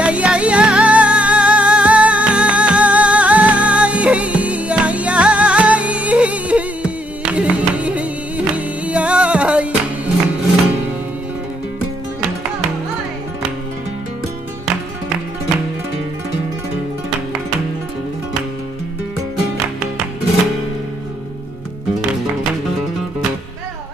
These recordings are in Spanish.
ay, ay, ay, ay, ay, ay, ay.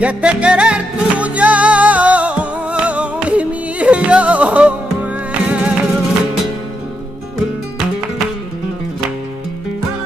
Y este querer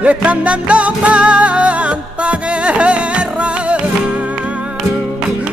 Le están dando tanta guerra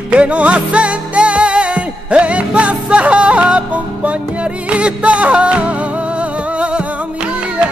que nos hacen de pasar compañerita mía.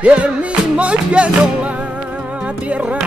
Y el mismo lleno la tierra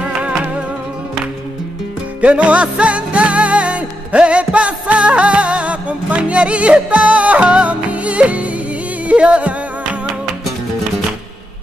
que nos hacen de pasar compañerita mía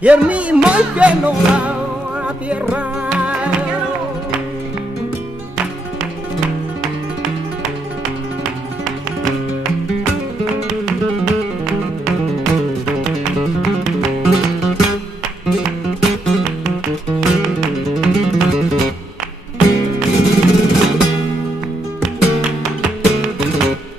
y el mismo lleno la tierra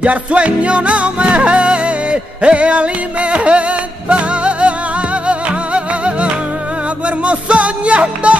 y al sueño no me alimenta. Duermo soñando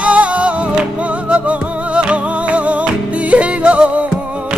contigo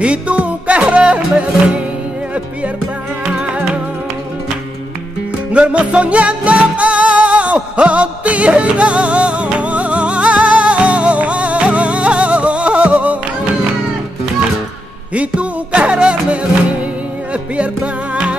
y tú quererme despierta. Duermo soñando contigo y tú quererme despierta.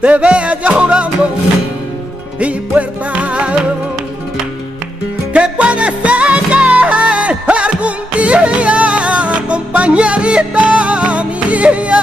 Te vea llorando y puerta. Que puede ser que algún día compañerita mía.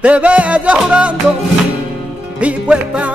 Te vea llorando y puerta.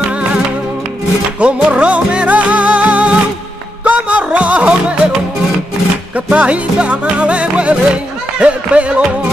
Como Romero, como Romero, tajita le huele el pelo.